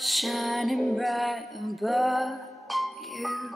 shining bright above you.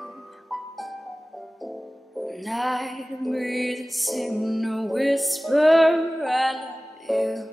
Night breezes seem to whisper, I love you.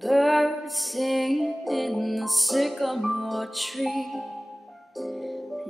Birds singing in the sycamore tree.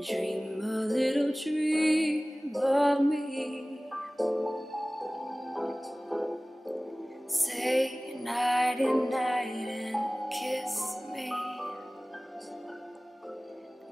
Dream a little dream of me. Say night and night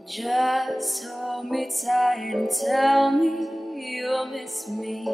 Just hold me tight and tell me you'll miss me.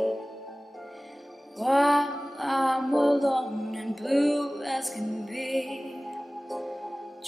While I'm alone and blue as can be.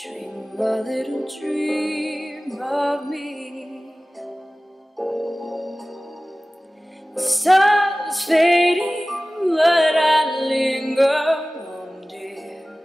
Dream a little dream of me. The stars fading, but I linger on, dear.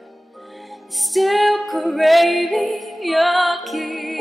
Still craving your kiss.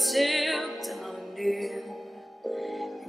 Till dawn, dear.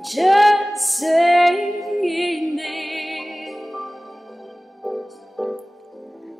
Just saying this.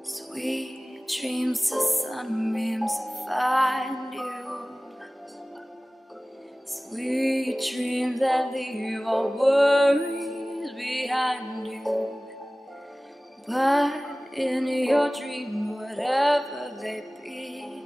Sweet dreams the sunbeams find you. Sweet dreams that leave all worries behind you. But in your dream, whatever they be,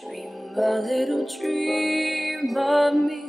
dream a little dream of me.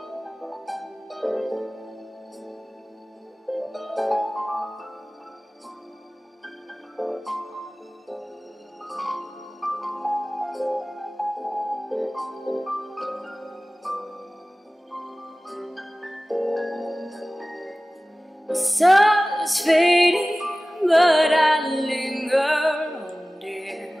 Sun's fading, but I linger on, dear.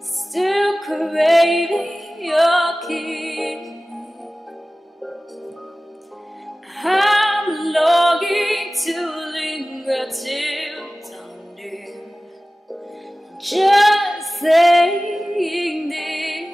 Still craving your kiss. I'm longing to linger till dawn, dear. Just saying this.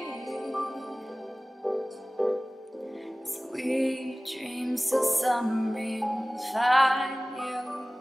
Sweet dreams of sunbeams find you.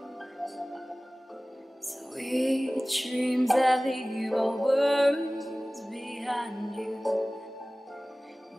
Sweet dreams that leave all worries behind you.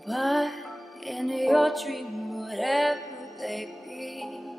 But in your dream, whatever they be,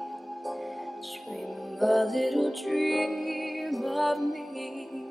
dream a little dream of me.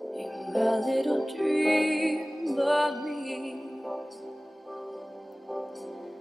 Dream a little dream of me.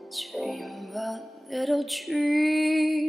Dream little tree.